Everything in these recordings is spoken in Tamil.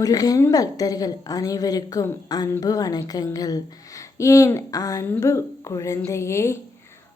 முருகன் பக்தர்கள் அனைவருக்கும் அன்பு வணக்கங்கள். என் அன்பு குழந்தையே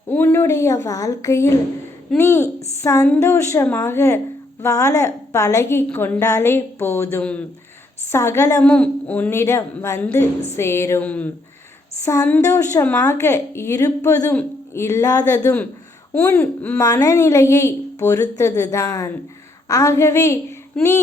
உன்னுடைய வாழ்க்கையில் நீ சந்தோஷமாக வாழ பழகி கொண்டாலே போதும். சகலமும் உன்னிடம் வந்து சேரும். சந்தோஷமாக இருப்பதும் இல்லாததும் உன் மனநிலையை பொறுத்ததுதான். ஆகவே நீ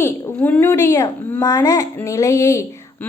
உன்னுடைய மனநிலையை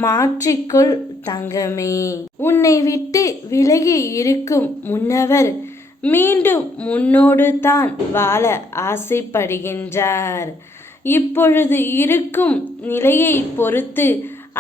மாற்றிக்கொள் தங்கமே. உன்னை விட்டு விலகி இருக்கும் முன்னவர் மீண்டும் முன்னோடு தான் வாழ ஆசைப்படுகின்றார். இப்பொழுது இருக்கும் நிலையை பொறுத்து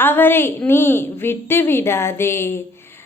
அவரை நீ விட்டுவிடாதே.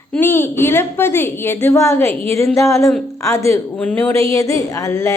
நீ இழப்பது எதுவாக இருந்தாலும் அது உன்னுடையது அல்ல.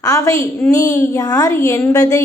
அவை நீ யார் என்பதை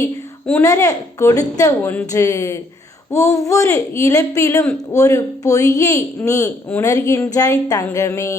உணர கொடுத்த ஒன்று. ஒவ்வொரு இழப்பிலும் ஒரு பொய்யை நீ உணர்கின்றாய் தங்கமே.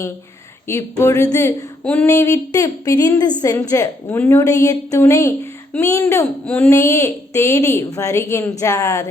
இப்பொழுது உன்னை விட்டு பிரிந்து சென்ற உன்னுடைய துணை மீண்டும் உன்னையே தேடி வருகின்றார்.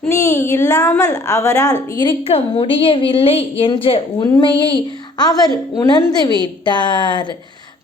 நீ இல்லாமல் அவரால் இருக்க முடியவில்லை என்ற உண்மையை அவர் உணர்ந்து விட்டார்.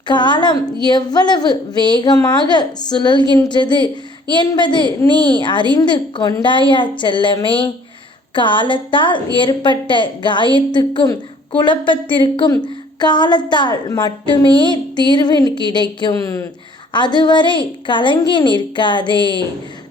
காலம் எவ்வளவு வேகமாக சுழல்கின்றது என்பது நீ அறிந்து கொண்டாயா செல்லமே. காலத்தால் ஏற்பட்ட காயத்துக்கும் குழப்பத்திற்கும் காலத்தால் மட்டுமே தீர்வு கிடைக்கும். அதுவரை கலங்கி நிற்காதே.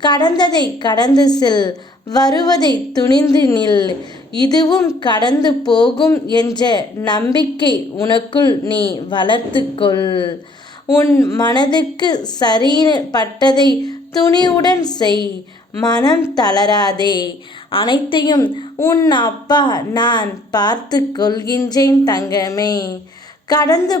கடந்ததை கடந்து செல் வருவதை துணிந்து நில். இதுவும் கடந்து போகும் என்ற நம்பிக்கை உனக்குள் நீ வளர்த்துக்கொள். உன் மனதுக்கு சரின்னு பட்டதை துணிவுடன் செய் மனம் தளராதே. அனைத்தையும் உன் அப்பா நான் பார்த்து கொள்கின்றேன் தங்கமே. கடந்து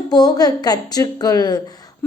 போக கற்றுக்கொள்.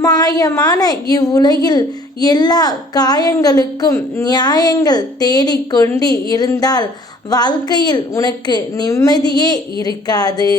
மாயமான இவ்வுலகில் எல்லா காயங்களுக்கும் நியாயங்கள் தேடிக்கொண்டு இருந்தால் வாழ்க்கையில் உனக்கு நிம்மதியே இருக்காது.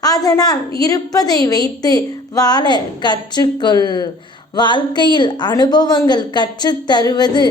அதனால் இருப்பதை வைத்து வாழ கற்றுக்கொள். வாழ்க்கையில் அனுபவங்கள் கற்றுத்தருவது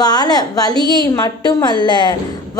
வாழ வழியை மட்டுமல்ல.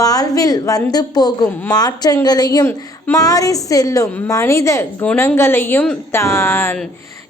வாழ்வில் வந்து போகும் மாற்றங்களையும் மாறி செல்லும் மனித குணங்களையும் தான்.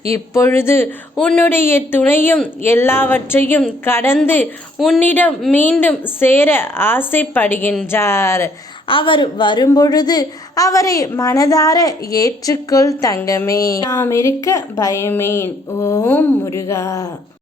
இப்பொழுது உன்னுடைய துணையும் எல்லாவற்றையும் கடந்து உன்னிடம் மீண்டும் சேர ஆசைப்படுகின்றார். அவர் வரும்பொழுது அவரை மனதார ஏற்றுக்கொள் தங்கமே. நாம் இருக்க பயமேன். ஓம் முருகா.